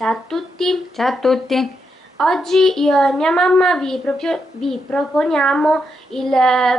Ciao a tutti. Ciao a tutti. Oggi io e mia mamma vi, proprio, vi proponiamo il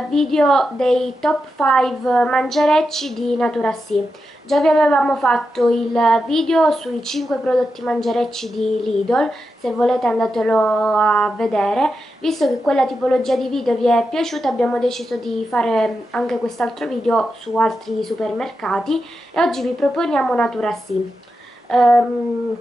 video dei top 5 mangerecci di Natura Sì. Già vi avevamo fatto il video sui 5 prodotti mangerecci di Lidl, se volete andatelo a vedere. Visto che quella tipologia di video vi è piaciuta abbiamo deciso di fare anche quest'altro video su altri supermercati e oggi vi proponiamo Natura Sì. Um,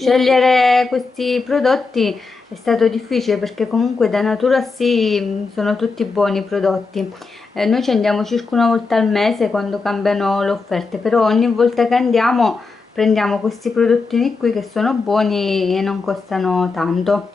Scegliere questi prodotti è stato difficile perché comunque da natura sì sono tutti buoni prodotti. Eh, noi ci andiamo circa una volta al mese quando cambiano le offerte, però ogni volta che andiamo prendiamo questi prodottini qui che sono buoni e non costano tanto.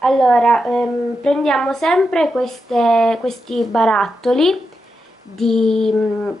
Allora, ehm, prendiamo sempre queste, questi barattoli di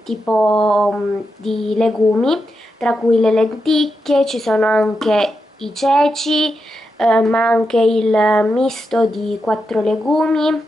tipo di legumi, tra cui le lenticchie, ci sono anche i ceci, eh, ma anche il misto di quattro legumi.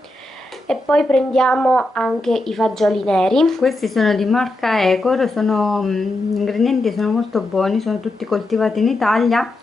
E poi prendiamo anche i fagioli neri. Questi sono di marca Ecor, sono, mm, gli ingredienti sono molto buoni, sono tutti coltivati in Italia.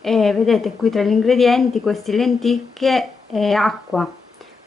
E vedete qui tra gli ingredienti queste lenticchie e acqua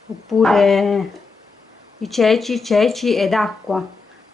oppure i ceci, ceci ed acqua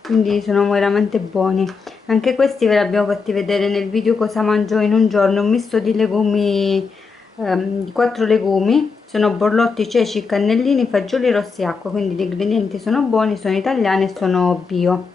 quindi sono veramente buoni. Anche questi ve li abbiamo fatti vedere nel video cosa mangio in un giorno un misto di legumi ehm, di quattro legumi. Sono borlotti, ceci, cannellini, fagioli rossi e acqua. Quindi gli ingredienti sono buoni, sono italiani e sono bio.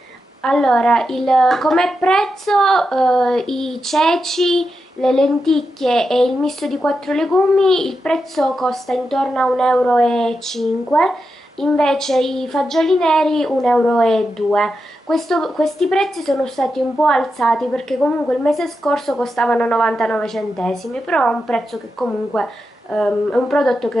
Allora, il, come prezzo eh, i ceci, le lenticchie e il misto di quattro legumi il prezzo costa intorno a 1,5 euro invece i fagioli neri 1,02 euro. Questo, questi prezzi sono stati un po' alzati perché comunque il mese scorso costavano 99 centesimi, però è un prezzo che comunque um, è un prodotto che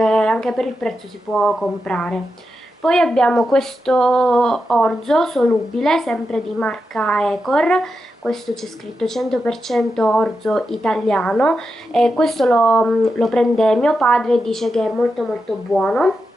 anche per il prezzo si può comprare. Poi abbiamo questo orzo solubile, sempre di marca Ecor, questo c'è scritto 100% orzo italiano. E questo lo, lo prende mio padre e dice che è molto molto buono.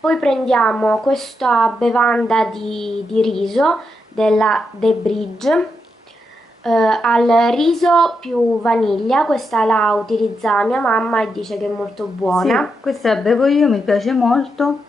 Poi prendiamo questa bevanda di, di riso della The Bridge. Eh, al riso più vaniglia, questa la utilizza mia mamma e dice che è molto buona. Sì, questa bevo io, mi piace molto,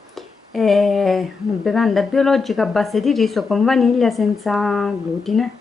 è una bevanda biologica a base di riso con vaniglia senza glutine,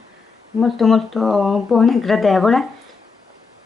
molto molto buona e gradevole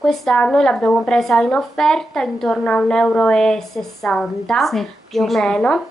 questa noi l'abbiamo presa in offerta intorno a 1,60 euro sì, più o meno.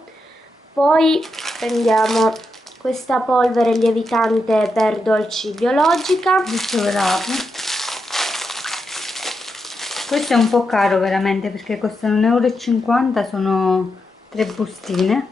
Poi prendiamo questa polvere lievitante per dolci biologica. Questo è un po' caro veramente perché costano 1,50 euro, sono tre bustine.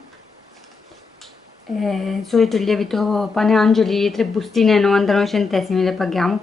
Eh, di solito il lievito pane angeli, tre bustine 99 centesimi le paghiamo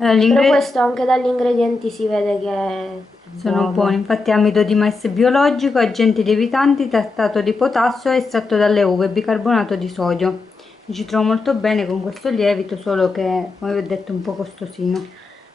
però questo anche dagli ingredienti si vede che sono buoni, infatti amido di mais biologico, agenti lievitanti, trattato di potassio, estratto dalle uve, bicarbonato di sodio. Mi ci trovo molto bene con questo lievito, solo che come vi ho detto è un po' costosino.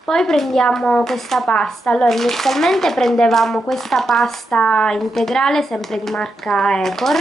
Poi prendiamo questa pasta, allora inizialmente prendevamo questa pasta integrale sempre di marca Ecor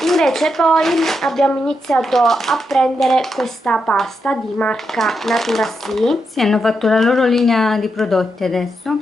invece poi abbiamo iniziato a prendere questa pasta di marca Natura Sì sì hanno fatto la loro linea di prodotti adesso.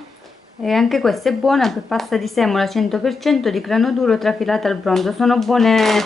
E anche questa è buona per pasta di semola 100% di grano duro trafilata al bronzo sono buone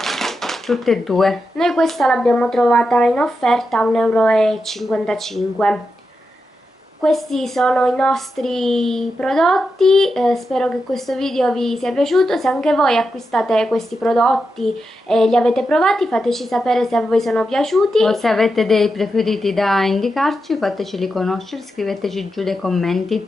tutte e due. Noi questa l'abbiamo trovata in offerta a 1,55 euro questi sono i nostri prodotti, eh, spero che questo video vi sia piaciuto, se anche voi acquistate questi prodotti e li avete provati fateci sapere se a voi sono piaciuti. O se avete dei preferiti da indicarci fateceli conoscere, scriveteci giù nei commenti.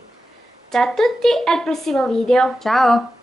Ciao a tutti e al prossimo video. Ciao!